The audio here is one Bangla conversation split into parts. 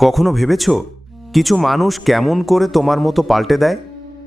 কখনো ভেবেছ কিছু মানুষ কেমন করে তোমার মতো পাল্টে দেয়?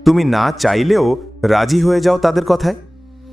তুমি না চাইলেও রাজি হয়ে যাও তাদের কথায়।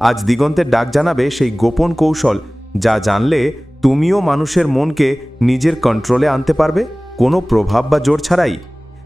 আজ দিগন্তের ডাক জানাবে সেই গোপন কৌশল যা জানলে তুমিও মানুষের মনকে নিজের কন্ট্রোলে আনতে পারবে, কোনো প্রভাব বা জোর ছাড়াই।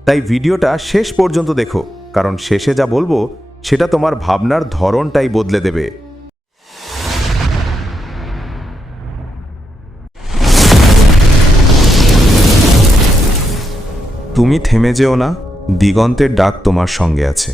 তাই ভিডিওটা শেষ পর্যন্ত দেখো, কারণ শেষে যা বলব সেটা তোমার ভাবনার ধরনটাই বদলে দেবে। তুমি থেমে যেও না, দিগন্তের ডাক তোমার সঙ্গে আছে।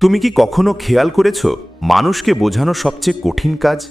তুমি কি কখনো খেয়াল করেছ মানুষকে বোঝানো সবচেয়ে কঠিন কাজ?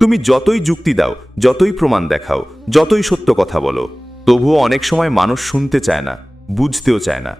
তুমি যতই যুক্তি দাও, যতই প্রমাণ দেখাও, যতই সত্য কথা বলো, তবুও অনেক সময় মানুষ শুনতে চায় না, বুঝতেও চায় না,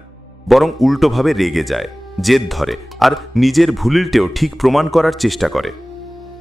বরং উল্টোভাবে রেগে যায়, জেদ ধরে, আর নিজের ভুলিলটেও ঠিক প্রমাণ করার চেষ্টা করে।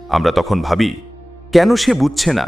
আমরা তখন ভাবি, কেন সে বুঝছে না?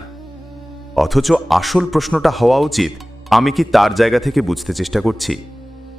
অথচ আসল প্রশ্নটা হওয়া উচিত আমি কি তার জায়গা থেকে বুঝতে চেষ্টা করছি?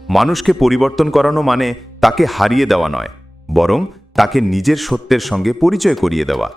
মানুষকে পরিবর্তন করানো মানে তাকে হারিয়ে দেওয়া নয়, বরং তাকে নিজের সত্যের সঙ্গে পরিচয় করিয়ে দেওয়া।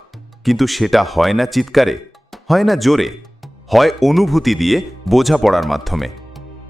কিন্তু সেটা হয় না চিৎকারে, হয় না জোরে, হয় অনুভূতি দিয়ে বোঝাপড়ার মাধ্যমে।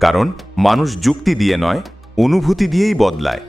কারণ মানুষ যুক্তি দিয়ে নয়, অনুভূতি দিয়েই বদলায়।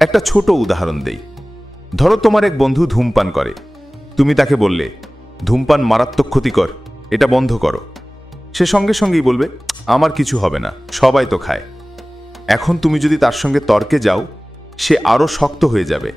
একটা ছোট উদাহরণ দেই। ধরো তোমার এক বন্ধু ধূমপান করে। তুমি তাকে বললে, ধূমপান মারাত্মক ক্ষতিকর, এটা বন্ধ করো। সে সঙ্গে সঙ্গেই বলবে, আমার কিছু হবে না, সবাই তো খায়। এখন তুমি যদি তার সঙ্গে তর্কে যাও, সে আরও শক্ত হয়ে যাবে।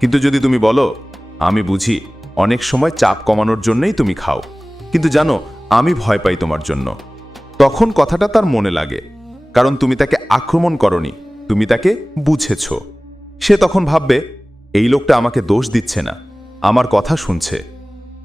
কিন্তু যদি তুমি বলো, আমি বুঝি, অনেক সময় চাপ কমানোর জন্যই তুমি খাও। কিন্তু জানো, আমি ভয় পাই তোমার জন্য। তখন কথাটা তার মনে লাগে, কারণ তুমি তাকে আক্রমণ করনি, তুমি তাকে বুঝেছ। সে তখন ভাববে, এই লোকটা আমাকে দোষ দিচ্ছে না, আমার কথা শুনছে।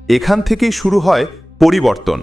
এখান থেকেই শুরু হয় পরিবর্তন।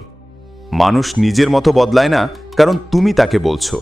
মানুষ নিজের মতো বদলায় না, কারণ তুমি তাকে বলছো।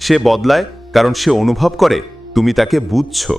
সে বদলায় কারণ সে অনুভব করে, তুমি তাকে বুঝছ।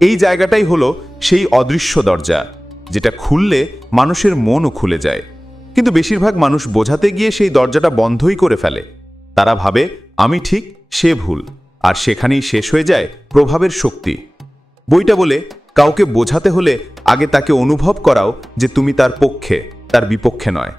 এই জায়গাটাই হলো সেই অদৃশ্য দরজা, যেটা খুললে মানুষের মনও খুলে যায়। কিন্তু বেশিরভাগ মানুষ বোঝাতে গিয়ে সেই দরজাটা বন্ধই করে ফেলে। তারা ভাবে, আমি ঠিক সে ভুল। আর সেখানেই শেষ হয়ে যায় প্রভাবের শক্তি। বইটা বলে, কাউকে বোঝাতে হলে আগে তাকে অনুভব করাও যে তুমি তার পক্ষে, তার বিপক্ষে নয়।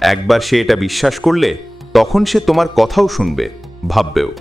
একবার সে এটা বিশ্বাস করলে তখন সে তোমার কথাও শুনবে, ভাববেও।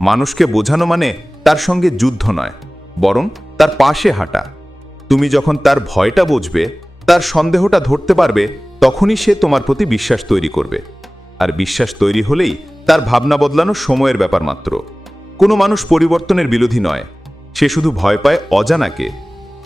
মানুষকে বোঝানো মানে তার সঙ্গে যুদ্ধ নয়, বরং তার পাশে হাঁটা। তুমি যখন তার ভয়টা বুঝবে, তার সন্দেহটা ধরতে পারবে, তখনই সে তোমার প্রতি বিশ্বাস তৈরি করবে। আর বিশ্বাস তৈরি হলেই তার ভাবনা বদলানো সময়ের ব্যাপার মাত্র। কোনো মানুষ পরিবর্তনের বিরোধী নয়, সে শুধু ভয় পায় অজানাকে।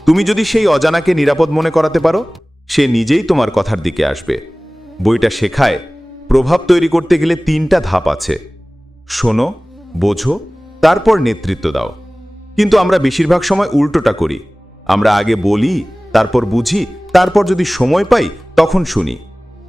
তুমি যদি সেই অজানাকে নিরাপদ মনে করাতে পারো, সে নিজেই তোমার কথার দিকে আসবে। বইটা শেখায়, প্রভাব তৈরি করতে গেলে তিনটা ধাপ আছে। শোনো, বোঝো, তারপর নেতৃত্ব দাও। কিন্তু আমরা বেশিরভাগ সময় উল্টোটা করি। আমরা আগে বলি, তারপর বুঝি, তারপর যদি সময় পাই, তখন শুনি।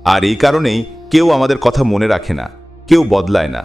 আর এই কারণেই কেউ আমাদের কথা মনে রাখে না, কেউ বদলায় না।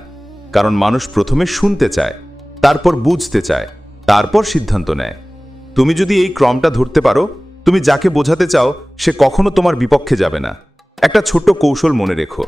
কারণ মানুষ প্রথমে শুনতে চায়, তারপর বুঝতে চায়, তারপর সিদ্ধান্ত নেয়। তুমি যদি এই ক্রমটা ধরতে পারো, তুমি যাকে বোঝাতে চাও, সে কখনো তোমার বিপক্ষে যাবে না। একটা ছোট্ট কৌশল মনে রেখো।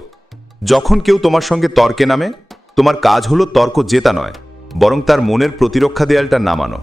যখন কেউ তোমার সঙ্গে তর্কে নামে, তোমার কাজ হলো তর্ক জেতা নয়, বরং তার মনের প্রতিরক্ষা দেয়ালটা নামানো।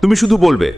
তুমি শুধু বলবে,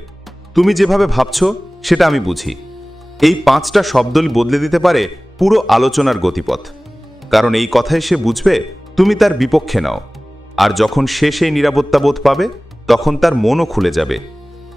তুমি যেভাবে ভাবছ, সেটা আমি বুঝি। এই পাঁচটা শব্দই বদলে দিতে পারে পুরো আলোচনার গতিপথ। কারণ এই কথায় সে বুঝবে, তুমি তার বিপক্ষে নাও। আর যখন সে সেই নিরাপত্তা বোধ পাবে, তখন তার মনও খুলে যাবে।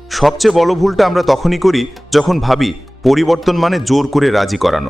সবচেয়ে বড় ভুলটা আমরা তখনই করি যখন ভাবি পরিবর্তন মানে জোর করে রাজি করানো।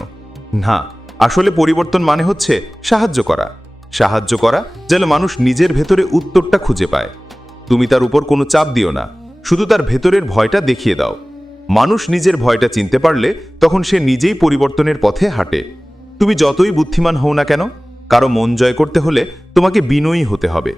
না, আসলে পরিবর্তন মানে হচ্ছে সাহায্য করা। সাহায্য করা যেন মানুষ নিজের ভেতরে উত্তরটা খুঁজে পায়। তুমি তার উপর কোনো চাপ দিও না, শুধু তার ভেতরের ভয়টা দেখিয়ে দাও। মানুষ নিজের ভয়টা চিনতে পারলে তখন সে নিজেই পরিবর্তনের পথে হাঁটে। তুমি যতই বুদ্ধিমান হও না কেন, কারও মন জয় করতে হলে তোমাকে বিনয়ী হতে হবে।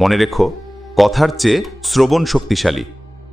মনে রেখো, কথার চেয়ে শ্রবণ শক্তিশালী।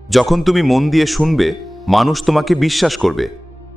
যখন তুমি মন দিয়ে শুনবে, মানুষ তোমাকে বিশ্বাস করবে।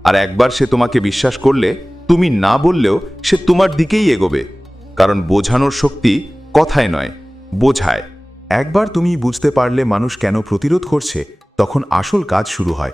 আর একবার সে তোমাকে বিশ্বাস করলে তুমি না বললেও সে তোমার দিকেই এগোবে। কারণ বোঝানোর শক্তি কথায় নয়, বোঝায়। একবার তুমি বুঝতে পারলে মানুষ কেন প্রতিরোধ করছে, তখন আসল কাজ শুরু হয়।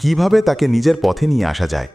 কীভাবে তাকে নিজের পথে নিয়ে আসা যায়?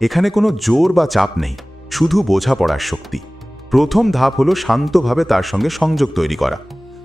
এখানে কোনো জোর বা চাপ নেই, শুধু বোঝাপড়ার শক্তি। প্রথম ধাপ হলো শান্তভাবে তার সঙ্গে সংযোগ তৈরি করা।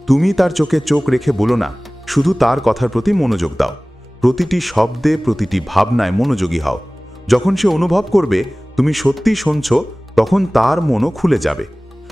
তুমি তার চোখে চোখ রেখে বলো না, শুধু তার কথার প্রতি মনোযোগ দাও। প্রতিটি শব্দে, প্রতিটি ভাবনায় মনোযোগী হও। যখন সে অনুভব করবে তুমি সত্যি শুনছ, তখন তার মনও খুলে যাবে।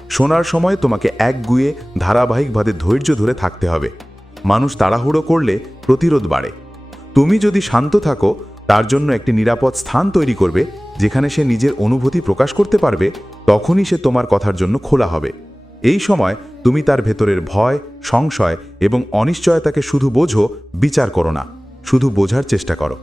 শোনার সময় তোমাকে একগুয়ে ধারাবাহিকভাবে ধৈর্য ধরে থাকতে হবে। মানুষ তাড়াহুড়ো করলে প্রতিরোধ বাড়ে। তুমি যদি শান্ত থাকো, তার জন্য একটি নিরাপদ স্থান তৈরি করবে, যেখানে সে নিজের অনুভূতি প্রকাশ করতে পারবে, তখনই সে তোমার কথার জন্য খোলা হবে। এই সময় তুমি তার ভেতরের ভয়, সংশয় এবং অনিশ্চয়তাকে শুধু বোঝো, বিচার করো না। শুধু বোঝার চেষ্টা করো।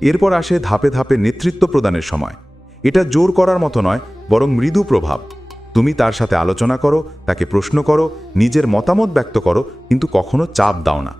এরপর আসে ধাপে ধাপে নেতৃত্ব প্রদানের সময়। এটা জোর করার মতো নয়, বরং মৃদু প্রভাব। তুমি তার সাথে আলোচনা করো, তাকে প্রশ্ন করো, নিজের মতামত ব্যক্ত করো, কিন্তু কখনো চাপ দাও না।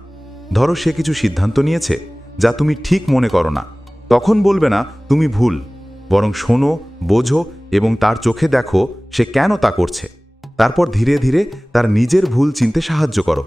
ধরো সে কিছু সিদ্ধান্ত নিয়েছে যা তুমি ঠিক মনে করো না। তখন বলবে না, তুমি ভুল, বরং শোনো, বোঝো এবং তার চোখে দেখো সে কেন তা করছে। তারপর ধীরে ধীরে তার নিজের ভুল চিনতে সাহায্য করো।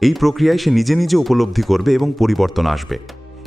এই প্রক্রিয়ায় সে নিজে নিজে উপলব্ধি করবে এবং পরিবর্তন আসবে।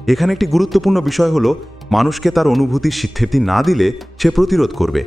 এখানে একটি গুরুত্বপূর্ণ বিষয় হলো, মানুষকে তার অনুভূতির স্বীকৃতি না দিলে সে প্রতিরোধ করবে।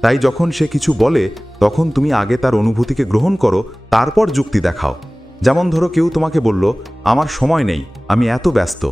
তাই যখন সে কিছু বলে, তখন তুমি আগে তার অনুভূতিকে গ্রহণ করো, তারপর যুক্তি দেখাও। যেমন ধরো কেউ তোমাকে বলল, আমার সময় নেই, আমি এত ব্যস্ত।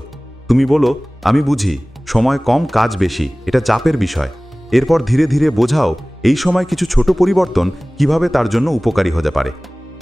তুমি বলো, আমি বুঝি, সময় কম, কাজ বেশি, এটা চাপের বিষয়। এরপর ধীরে ধীরে বোঝাও, এই সময় কিছু ছোট পরিবর্তন কীভাবে তার জন্য উপকারী হতে পারে?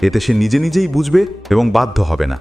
এতে সে নিজে নিজেই বুঝবে এবং বাধ্য হবে না।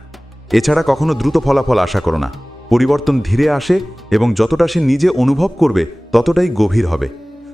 এছাড়া কখনো দ্রুত ফলাফল আশা করো না। পরিবর্তন ধীরে আসে এবং যতটা সে নিজে অনুভব করবে, ততটাই গভীর হবে।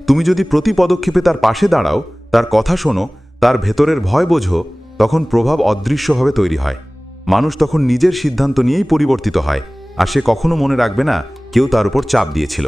তুমি যদি প্রতি পদক্ষেপে তার পাশে দাঁড়াও, তার কথা শোনো, তার ভেতরের ভয় বোঝো, তখন প্রভাব অদৃশ্যভাবে তৈরি হয়। মানুষ তখন নিজের সিদ্ধান্ত নিয়েই পরিবর্তিত হয়, আর সে কখনো মনে রাখবে না, কেউ তার উপর চাপ দিয়েছিল।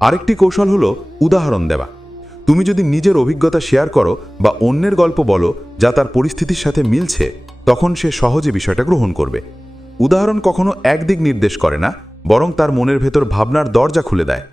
আরেকটি কৌশল হলো উদাহরণ দেওয়া। তুমি যদি নিজের অভিজ্ঞতা শেয়ার করো বা অন্যের গল্প বলো, যা তার পরিস্থিতির সাথে মিলছে, তখন সে সহজে বিষয়টা গ্রহণ করবে। উদাহরণ কখনো একদিক নির্দেশ করে না, বরং তার মনের ভেতর ভাবনার দরজা খুলে দেয়।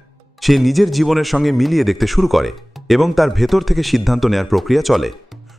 সে নিজের জীবনের সঙ্গে মিলিয়ে দেখতে শুরু করে এবং তার ভেতর থেকে সিদ্ধান্ত নেয়ার প্রক্রিয়া চলে।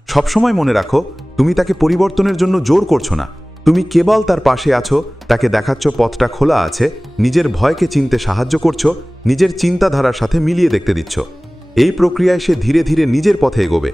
সবসময় মনে রাখো, তুমি তাকে পরিবর্তনের জন্য জোর করছ না। তুমি কেবল তার পাশে আছো, তাকে দেখাচ্ছ পথটা খোলা আছে, নিজের ভয়কে চিনতে সাহায্য করছ, নিজের চিন্তাধারার সাথে মিলিয়ে দেখতে দিচ্ছ। এই প্রক্রিয়ায় সে ধীরে ধীরে নিজের পথে এগোবে।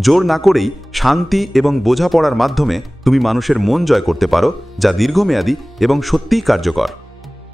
জোর না করেই শান্তি এবং বোঝাপড়ার মাধ্যমে তুমি মানুষের মন জয় করতে পারো, যা দীর্ঘমেয়াদী এবং সত্যিই কার্যকর।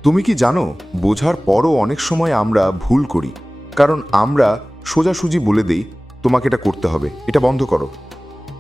তুমি কি জানো, বোঝার পরও অনেক সময় আমরা ভুল করি। কারণ আমরা সোজাসুজি বলে দেই, তোমাকে এটা করতে হবে, এটা বন্ধ করো।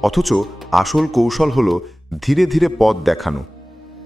অথচ আসল কৌশল হলো ধীরে ধীরে পথ দেখানো।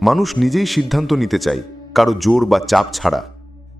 মানুষ নিজেই সিদ্ধান্ত নিতে চায়, কারও জোর বা চাপ ছাড়া।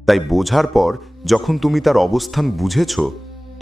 তাই বোঝার পর যখন তুমি তার অবস্থান বুঝেছ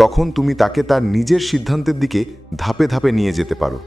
তখন তুমি তাকে তার নিজের সিদ্ধান্তের দিকে ধাপে ধাপে নিয়ে যেতে পারো।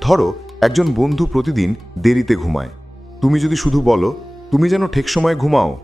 ধরো, একজন বন্ধু প্রতিদিন দেরিতে ঘুমায়। তুমি যদি শুধু বলো, তুমি যেন ঠিক সময়ে ঘুমাও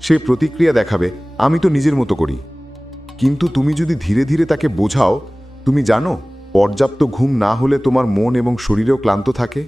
সে প্রতিক্রিয়া দেখাবে, আমি তো নিজের মতো করি কিন্তু তুমি যদি ধীরে ধীরে তাকে বোঝাও, তুমি জানো, পর্যাপ্ত ঘুম না হলে তোমার মন এবং শরীরেও ক্লান্ত থাকে,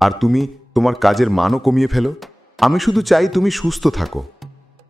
আর তুমি তোমার কাজের মানও কমিয়ে ফেলো। আমি শুধু চাই তুমি সুস্থ থাকো।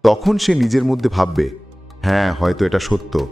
তখন সে নিজের মধ্যে ভাববে হ্যাঁ হয়তো এটা সত্য।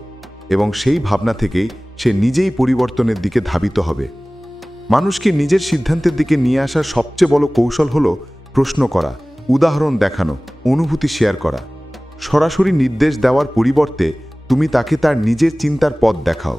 এবং সেই ভাবনা থেকেই সে নিজেই পরিবর্তনের দিকে ধাবিত হবে। মানুষকে নিজের সিদ্ধান্তের দিকে নিয়ে আসার সবচেয়ে বড় কৌশল হল প্রশ্ন করা, উদাহরণ দেখানো, অনুভূতি শেয়ার করা। সরাসরি নির্দেশ দেওয়ার পরিবর্তে তুমি তাকে তার নিজের চিন্তার পথ দেখাও।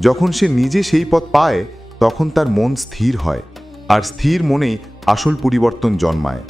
যখন সে নিজে সেই পথ পায়, তখন তার মন স্থির হয় আর স্থির মনেই আসল পরিবর্তন জন্মায়।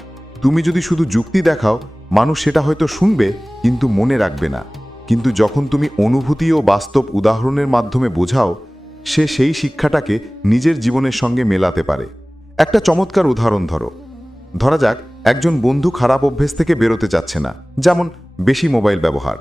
তুমি যদি শুধু যুক্তি দেখাও, মানুষ সেটা হয়তো শুনবে, কিন্তু মনে রাখবে না। কিন্তু যখন তুমি অনুভূতি ও বাস্তব উদাহরণের মাধ্যমে বোঝাও, সে সেই শিক্ষাটাকে নিজের জীবনের সঙ্গে মেলাতে পারে। একটা চমৎকার উদাহরণ ধরো। ধরা যাক, একজন বন্ধু খারাপ অভ্যেস থেকে বেরোতে চাচ্ছে না, যেমন বেশি মোবাইল ব্যবহার।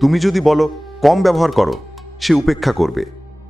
তুমি যদি বলো, কম ব্যবহার করো সে উপেক্ষা করবে।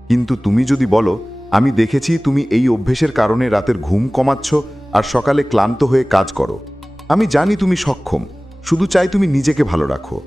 কিন্তু তুমি যদি বলো, আমি দেখেছি তুমি এই অভ্যেসের কারণে রাতের ঘুম কমাচ্ছ আর সকালে ক্লান্ত হয়ে কাজ করো। আমি জানি তুমি সক্ষম, শুধু চাই তুমি নিজেকে ভালো রাখো।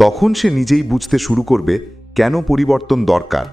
তখন সে নিজেই বুঝতে শুরু করবে কেন পরিবর্তন দরকার।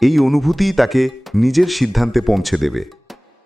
এই অনুভূতিই তাকে নিজের সিদ্ধান্তে পৌঁছে দেবে।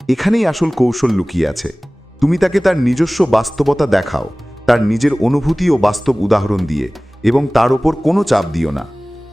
এখানেই আসল কৌশল লুকিয়ে আছে। তুমি তাকে তার নিজস্ব বাস্তবতা দেখাও, তার নিজের অনুভূতি ও বাস্তব উদাহরণ দিয়ে এবং তার ওপর কোনো চাপ দিও না।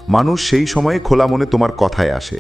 মানুষ সেই সময়ে খোলা মনে তোমার কথায় আসে।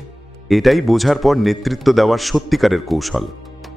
এটাই বোঝার পর নেতৃত্ব দেওয়ার সত্যিকারের কৌশল।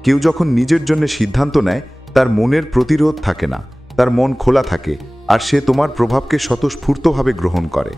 কেউ যখন নিজের জন্য সিদ্ধান্ত নেয়, তার মনের প্রতিরোধ থাকে না, তার মন খোলা থাকে আর সে তোমার প্রভাবকে স্বতঃস্ফূর্তভাবে গ্রহণ করে।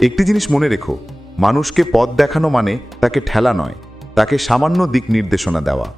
একটি জিনিস মনে রেখো, মানুষকে পথ দেখানো মানে তাকে ঠেলা নয়, তাকে সামান্য দিক নির্দেশনা দেওয়া।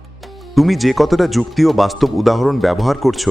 তুমি যে কতটা যুক্তি ও বাস্তব উদাহরণ ব্যবহার করছ,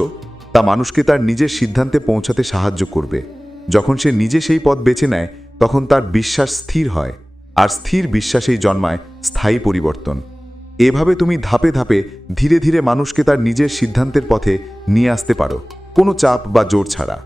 তা মানুষকে তার নিজের সিদ্ধান্তে পৌঁছাতে সাহায্য করবে। যখন সে নিজে সেই পথ বেছে নেয়, তখন তার বিশ্বাস স্থির হয়, আর স্থির বিশ্বাসেই জন্মায় স্থায়ী পরিবর্তন। এভাবে তুমি ধাপে ধাপে ধীরে ধীরে মানুষকে তার নিজের সিদ্ধান্তের পথে নিয়ে আসতে পারো। কোনো চাপ বা জোর ছাড়া।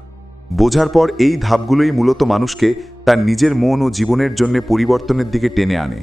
বোঝার পর এই ধাপগুলোই মূলত মানুষকে তার নিজের মন ও জীবনের জন্য পরিবর্তনের দিকে টেনে আনে।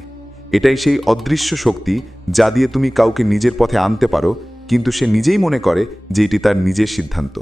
এটাই সেই অদৃশ্য শক্তি যা দিয়ে তুমি কাউকে নিজের পথে আনতে পারো, কিন্তু সে নিজেই মনে করে যে এটি তার নিজের সিদ্ধান্ত।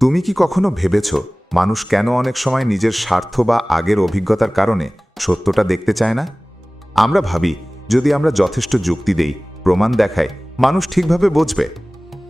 তুমি কি কখনো ভেবেছ মানুষ কেন অনেক সময় নিজের স্বার্থ বা আগের অভিজ্ঞতার কারণে সত্যটা দেখতে চায় না? আমরা ভাবি, যদি আমরা যথেষ্ট যুক্তি দেই, প্রমাণ দেখায়, মানুষ ঠিকভাবে বুঝবে।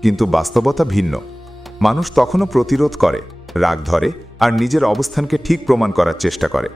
কিন্তু বাস্তবতা ভিন্ন। মানুষ তখনও প্রতিরোধ করে, রাগ ধরে আর নিজের অবস্থানকে ঠিক প্রমাণ করার চেষ্টা করে।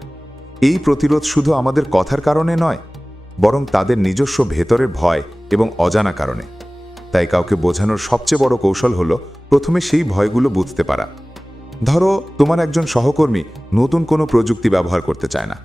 এই প্রতিরোধ শুধু আমাদের কথার কারণে নয়, বরং তাদের নিজস্ব ভেতরের ভয় এবং অজানা কারণে। তাই কাউকে বোঝানোর সবচেয়ে বড় কৌশল হলো প্রথমে সেই ভয়গুলো বুঝতে পারা। ধরো, তোমার একজন সহকর্মী নতুন কোনো প্রযুক্তি ব্যবহার করতে চায় না।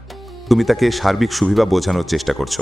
তুমি তাকে সার্বিক সুবিধা বোঝানোর চেষ্টা করছ।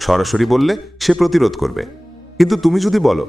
সরাসরি বললে সে প্রতিরোধ করবে। কিন্তু তুমি যদি বলো,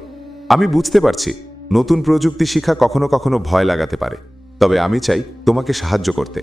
আমি বুঝতে পারছি নতুন প্রযুক্তি শিখা কখনো কখনো ভয় লাগাতে পারে। তবে আমি চাই তোমাকে সাহায্য করতে।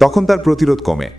তখন তার প্রতিরোধ কমে।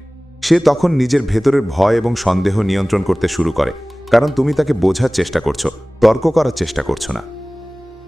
সে তখন নিজের ভেতরের ভয় এবং সন্দেহ নিয়ন্ত্রণ করতে শুরু করে, কারণ তুমি তাকে বোঝার চেষ্টা করছ, তর্ক করার চেষ্টা করছ না।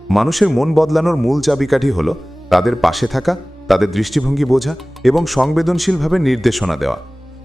মানুষের মন বদলানোর মূল চাবিকাঠি হল তাদের পাশে থাকা, তাদের দৃষ্টিভঙ্গি বোঝা এবং সংবেদনশীলভাবে নির্দেশনা দেওয়া।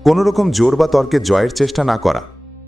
কোনো রকম জোর বা তর্কে জয়ের চেষ্টা না করা।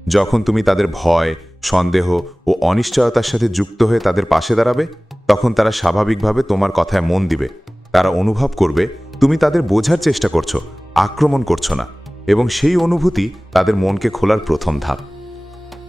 যখন তুমি তাদের ভয়, সন্দেহ ও অনিশ্চয়তার সাথে যুক্ত হয়ে তাদের পাশে দাঁড়াবে তখন তারা স্বাভাবিকভাবে তোমার কথায় মন দিবে। তারা অনুভব করবে, তুমি তাদের বোঝার চেষ্টা করছ, আক্রমণ করছ না, এবং সেই অনুভূতি তাদের মনকে খোলার প্রথম ধাপ।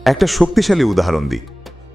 একটা শক্তিশালী উদাহরণ দিই।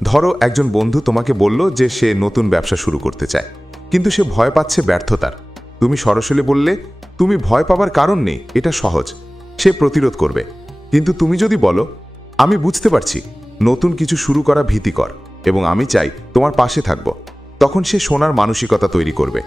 ধরো, একজন বন্ধু তোমাকে বলল যে সে নতুন ব্যবসা শুরু করতে চায়, কিন্তু সে ভয় পাচ্ছে ব্যর্থতার। তুমি সরাসরি বললে, তুমি ভয় পাবার কারণ নেই, এটা সহজ। সে প্রতিরোধ করবে। কিন্তু তুমি যদি বলো, আমি বুঝতে পারছি, নতুন কিছু শুরু করা ভীতিকর, এবং আমি চাই তোমার পাশে থাকব। তখন সে সোনার মানসিকতা তৈরি করবে।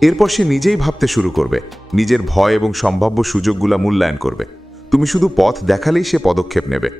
এরপর সে নিজেই ভাবতে শুরু করবে, নিজের ভয় এবং সম্ভাব্য সুযোগগুলা মূল্যায়ন করবে। তুমি শুধু পথ দেখালেই সে পদক্ষেপ নেবে।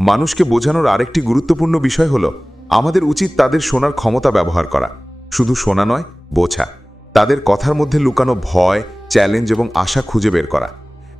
মানুষকে বোঝানোর আরেকটি গুরুত্বপূর্ণ বিষয় হলো, আমাদের উচিত তাদের শোনার ক্ষমতা ব্যবহার করা। শুধু শোনা নয়, বোঝা। তাদের কথার মধ্যে লুকানো ভয়, চ্যালেঞ্জ এবং আশা খুঁজে বের করা।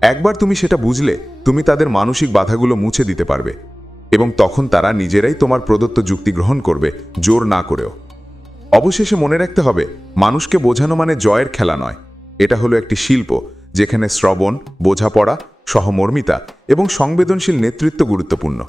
একবার তুমি সেটা বুঝলে, তুমি তাদের মানসিক বাধাগুলো মুছে দিতে পারবে। এবং তখন তারা নিজেরাই তোমার প্রদত্ত যুক্তি গ্রহণ করবে, জোর না করেও। অবশেষে মনে রাখতে হবে, মানুষকে বোঝানো মানে জয়ের খেলা নয়। এটা হলো একটি শিল্প, যেখানে শ্রবণ, বোঝাপড়া, সহমর্মিতা এবং সংবেদনশীল নেতৃত্ব গুরুত্বপূর্ণ।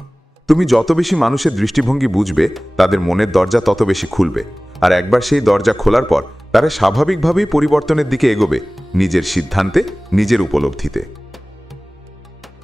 তুমি যত বেশি মানুষের দৃষ্টিভঙ্গি বুঝবে, তাদের মনের দরজা তত বেশি খুলবে। আর একবার সেই দরজা খোলার পর, তারা স্বাভাবিকভাবেই পরিবর্তনের দিকে এগোবে, নিজের সিদ্ধান্তে, নিজের উপলব্ধিতে।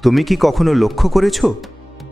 তুমি কি কখনো লক্ষ্য করেছ?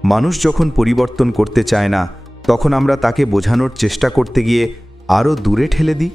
মানুষ যখন পরিবর্তন করতে চায় না, তখন আমরা তাকে বোঝানোর চেষ্টা করতে গিয়ে আরও দূরে ঠেলে দিই?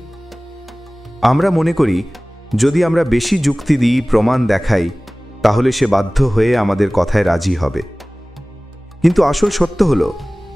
আমরা মনে করি, যদি আমরা বেশি যুক্তি দিই, প্রমাণ দেখাই, তাহলে সে বাধ্য হয়ে আমাদের কথায় রাজি হবে। কিন্তু আসল সত্য হলো,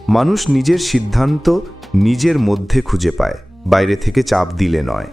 মানুষ নিজের সিদ্ধান্ত নিজের মধ্যে খুঁজে পায়, বাইরে থেকে চাপ দিলে নয়।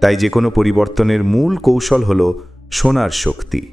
তাই যে কোনো পরিবর্তনের মূল কৌশল হল শোনার শক্তি।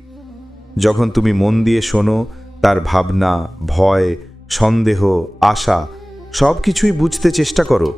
যখন তুমি মন দিয়ে শোনো, তার ভাবনা, ভয়, সন্দেহ, আশা সব কিছুই বুঝতে চেষ্টা করো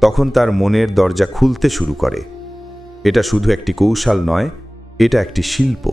তখন তার মনের দরজা খুলতে শুরু করে। এটা শুধু একটি কৌশল নয়, এটা একটি শিল্প।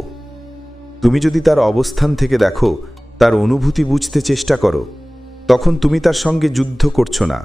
তুমি যদি তার অবস্থান থেকে দেখো, তার অনুভূতি বুঝতে চেষ্টা করো, তখন তুমি তার সঙ্গে যুদ্ধ করছ না,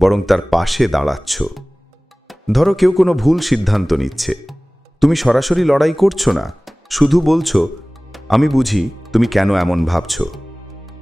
বরং তার পাশে দাঁড়াচ্ছ। ধরো কেউ কোনো ভুল সিদ্ধান্ত নিচ্ছে। তুমি সরাসরি লড়াই করছ না, শুধু বলছো, আমি বুঝি তুমি কেন এমন ভাবছ।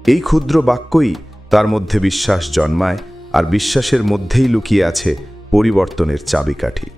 এই ক্ষুদ্র বাক্যই তার মধ্যে বিশ্বাস জন্মায় আর বিশ্বাসের মধ্যেই লুকিয়ে আছে পরিবর্তনের চাবিকাঠি।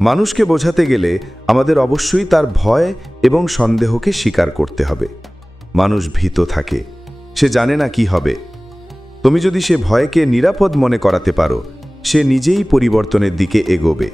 মানুষকে বোঝাতে গেলে আমাদের অবশ্যই তার ভয় এবং সন্দেহকে স্বীকার করতে হবে। মানুষ ভীত থাকে, সে জানে না কি হবে। তুমি যদি সে ভয়কে নিরাপদ মনে করাতে পারো, সে নিজেই পরিবর্তনের দিকে এগোবে।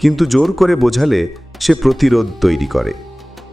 কিন্তু জোর করে বোঝালে সে প্রতিরোধ তৈরি করে।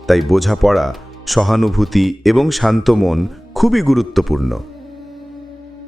তাই বোঝাপড়া, সহানুভূতি এবং শান্ত মন খুবই গুরুত্বপূর্ণ।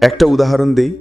একটা উদাহরণ দেই।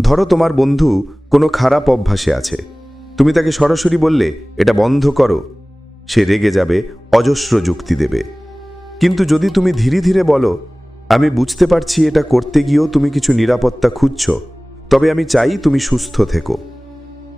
ধরো তোমার বন্ধু কোনো খারাপ অভ্যাসে আছে। তুমি তাকে সরাসরি বললে, এটা বন্ধ করো। সে রেগে যাবে, অজস্র যুক্তি দেবে। কিন্তু যদি তুমি ধীরে ধীরে বলো, আমি বুঝতে পারছি এটা করতে গিয়েও তুমি কিছু নিরাপত্তা খুঁজছ, তবে আমি চাই তুমি সুস্থ থেকো।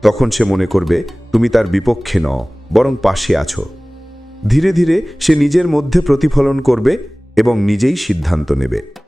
তখন সে মনে করবে, তুমি তার বিপক্ষে নও, বরং পাশে আছো। ধীরে ধীরে সে নিজের মধ্যে প্রতিফলন করবে এবং নিজেই সিদ্ধান্ত নেবে।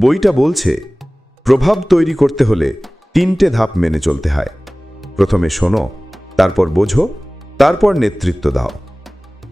বইটা বলছে, প্রভাব তৈরি করতে হলে তিনটে ধাপ মেনে চলতে হয়। প্রথমে শোনো, তারপর বোঝো, তারপর নেতৃত্ব দাও।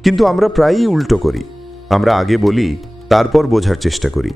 কিন্তু আমরা প্রায়ই উল্টো করি। আমরা আগে বলি, তারপর বোঝার চেষ্টা করি।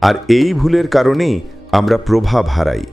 আর এই ভুলের কারণেই আমরা প্রভাব হারাই।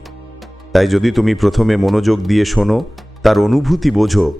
তাই যদি তুমি প্রথমে মনোযোগ দিয়ে শোনো, তার অনুভূতি বোঝো,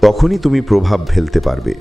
তখনই তুমি প্রভাব ফেলতে পারবে।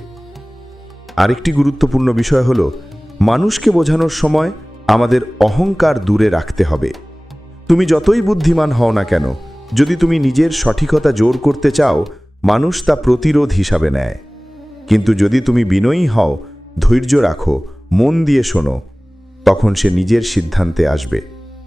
আরেকটি গুরুত্বপূর্ণ বিষয় হল, মানুষকে বোঝানোর সময় আমাদের অহংকার দূরে রাখতে হবে। তুমি যতই বুদ্ধিমান হও না কেন, যদি তুমি নিজের সঠিকতা জোর করতে চাও, মানুষ তা প্রতিরোধ হিসাবে নেয়। কিন্তু যদি তুমি বিনয়ী হও, ধৈর্য রাখো, মন দিয়ে শোনো, তখন সে নিজের সিদ্ধান্তে আসবে।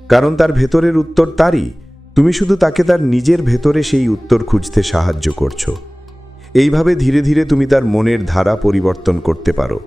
কারণ তার ভেতরের উত্তর তারই। তুমি শুধু তাকে তার নিজের ভেতরে সেই উত্তর খুঁজতে সাহায্য করছ। এইভাবে ধীরে ধীরে তুমি তার মনের ধারা পরিবর্তন করতে পারো।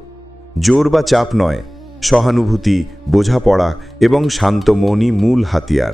জোর বা চাপ নয় সহানুভূতি, বোঝাপড়া এবং শান্ত মনই মূল হাতিয়ার।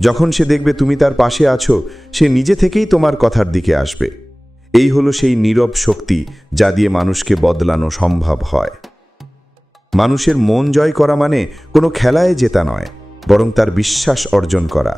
যখন সে দেখবে তুমি তার পাশে আছো, সে নিজে থেকেই তোমার কথার দিকে আসবে। এই হলো সেই নীরব শক্তি যা দিয়ে মানুষকে বদলানো সম্ভব হয়। মানুষের মন জয় করা মানে কোনো খেলায় জেতা নয়, বরং তার বিশ্বাস অর্জন করা।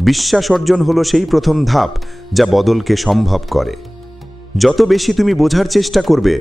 বিশ্বাস অর্জন হলো সেই প্রথম ধাপ যা বদলকে সম্ভব করে। যত বেশি তুমি বোঝার চেষ্টা করবে,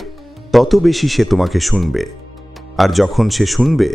তত বেশি সে তোমাকে শুনবে। আর যখন সে শুনবে,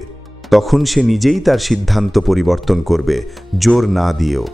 তখন সে নিজেই তার সিদ্ধান্ত পরিবর্তন করবে, জোর না দিয়েও।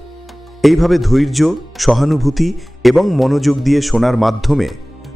এইভাবে ধৈর্য, সহানুভূতি এবং মনোযোগ দিয়ে শোনার মাধ্যমে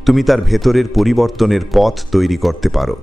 তুমি তার ভেতরের পরিবর্তনের পথ তৈরি করতে পারো।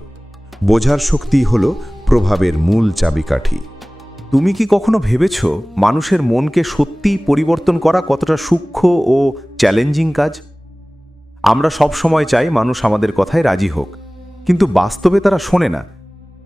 বোঝার শক্তি হল প্রভাবের মূল চাবিকাঠি। তুমি কি কখনো ভেবেছ মানুষের মনকে সত্যিই পরিবর্তন করা কতটা সূক্ষ্ম ও চ্যালেঞ্জিং কাজ? আমরা সব সময় চাই মানুষ আমাদের কথায় রাজি হোক, কিন্তু বাস্তবে তারা শোনে না।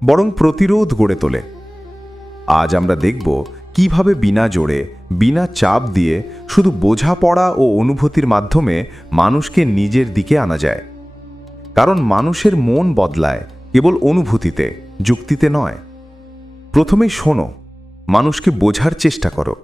বরং প্রতিরোধ গড়ে তোলে। আজ আমরা দেখব কীভাবে বিনা জোরে, বিনা চাপ দিয়ে শুধু বোঝাপড়া ও অনুভূতির মাধ্যমে মানুষকে নিজের দিকে আনা যায়। কারণ মানুষের মন বদলায় কেবল অনুভূতিতে, যুক্তিতে নয়। প্রথমেই শোনো, মানুষকে বোঝার চেষ্টা করো।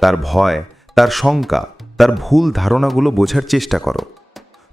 তার ভয়, তার শঙ্কা, তার ভুল ধারণাগুলো বোঝার চেষ্টা করো।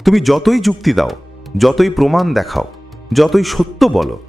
তুমি যতই যুক্তি দাও, যতই প্রমাণ দেখাও, যতই সত্য বলো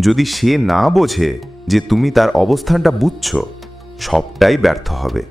যদি সে না বোঝে যে তুমি তার অবস্থানটা বুঝছ, সবটাই ব্যর্থ হবে।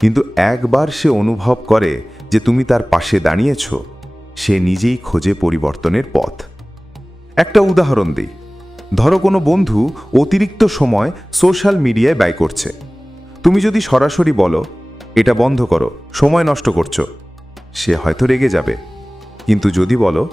কিন্তু একবার সে অনুভব করে যে তুমি তার পাশে দাঁড়িয়েছ, সে নিজেই খোঁজে পরিবর্তনের পথ। একটা উদাহরণ দিই। ধরো কোনো বন্ধু অতিরিক্ত সময় সোশ্যাল মিডিয়ায় ব্যয় করছে। তুমি যদি সরাসরি বলো, এটা বন্ধ করো, সময় নষ্ট করছ। সে হয়তো রেগে যাবে। কিন্তু যদি বলো,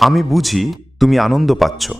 আমি বুঝি তুমি আনন্দ পাচ্ছ।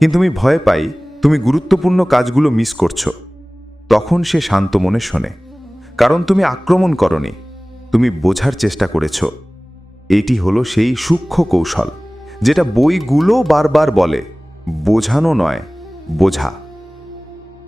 কিন্তু আমি ভয় পাই তুমি গুরুত্বপূর্ণ কাজগুলো মিস করছ। তখন সে শান্ত মনে শোনে, কারণ তুমি আক্রমণ করনি, তুমি বোঝার চেষ্টা করেছ। এটি হলো সেই সূক্ষ্ম কৌশল, যেটা বইগুলো বারবার বলে, বোঝানো নয়, বোঝা।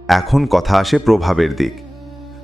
এখন কথা আসে প্রভাবের দিক।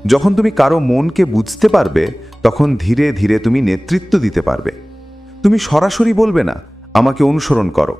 যখন তুমি কারও মনকে বুঝতে পারবে, তখন ধীরে ধীরে তুমি নেতৃত্ব দিতে পারবে। তুমি সরাসরি বলবে না, আমাকে অনুসরণ করো।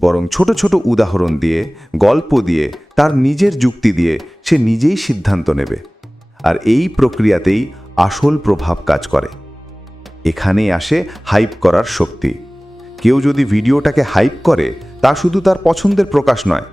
বরং ছোট ছোট উদাহরণ দিয়ে, গল্প দিয়ে, তার নিজের যুক্তি দিয়ে সে নিজেই সিদ্ধান্ত নেবে। আর এই প্রক্রিয়াতেই আসল প্রভাব কাজ করে। এখানেই আসে হাইপ করার শক্তি। কেউ যদি ভিডিওটাকে হাইপ করে, তা শুধু তার পছন্দের প্রকাশ নয়,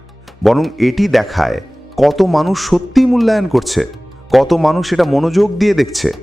বরং এটি দেখায় কত মানুষ সত্যিই মূল্যায়ন করছে, কত মানুষ এটা মনোযোগ দিয়ে দেখছে।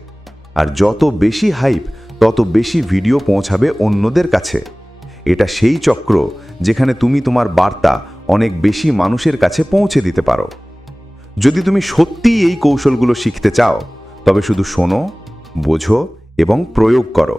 আর যত বেশি হাইপ, তত বেশি ভিডিও পৌঁছাবে অন্যদের কাছে। এটা সেই চক্র যেখানে তুমি তোমার বার্তা অনেক বেশি মানুষের কাছে পৌঁছে দিতে পারো। যদি তুমি সত্যিই এই কৌশলগুলো শিখতে চাও, তবে শুধু শোনো, বোঝো এবং প্রয়োগ করো।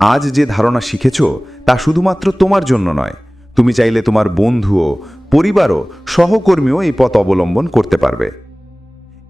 আজ যে ধারণা শিখেছ, তা শুধুমাত্র তোমার জন্য নয়, তুমি চাইলে তোমার বন্ধুও, পরিবারও, সহকর্মীও এই পথ অবলম্বন করতে পারবে।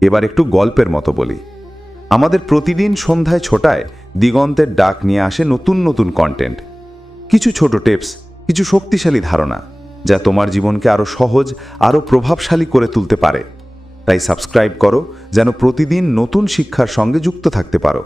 এবার একটু গল্পের মতো বলি। আমাদের প্রতিদিন সন্ধ্যায় ছোটায় দিগন্তের ডাক নিয়ে আসে নতুন নতুন কন্টেন্ট কিছু ছোট টিপস, কিছু শক্তিশালী ধারণা, যা তোমার জীবনকে আরও সহজ আরও প্রভাবশালী করে তুলতে পারে। তাই সাবস্ক্রাইব করো, যেন প্রতিদিন নতুন শিক্ষার সঙ্গে যুক্ত থাকতে পারো।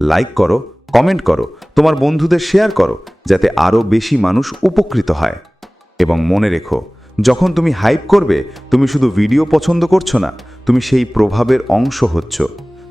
লাইক করো, কমেন্ট করো, তোমার বন্ধুদের শেয়ার করো, যাতে আরও বেশি মানুষ উপকৃত হয়। এবং মনে রেখো, যখন তুমি হাইপ করবে, তুমি শুধু ভিডিও পছন্দ করছ না, তুমি সেই প্রভাবের অংশ হচ্ছ।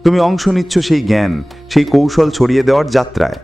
তুমি অংশ নিচ্ছ সেই জ্ঞান, সেই কৌশল ছড়িয়ে দেওয়ার যাত্রায়।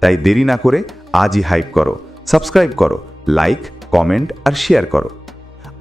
তাই দেরি না করে আজই হাইপ করো সাবস্ক্রাইব করো লাইক কমেন্ট আর শেয়ার করো।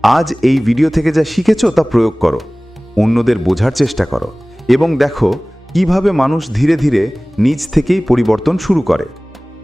আজ এই ভিডিও থেকে যা শিখেছ তা প্রয়োগ করো, অন্যদের বোঝার চেষ্টা করো এবং দেখো কীভাবে মানুষ ধীরে ধীরে নিজ থেকেই পরিবর্তন শুরু করে।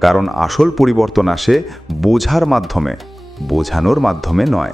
কারণ আসল পরিবর্তন আসে বোঝার মাধ্যমে, বোঝানোর মাধ্যমে নয়।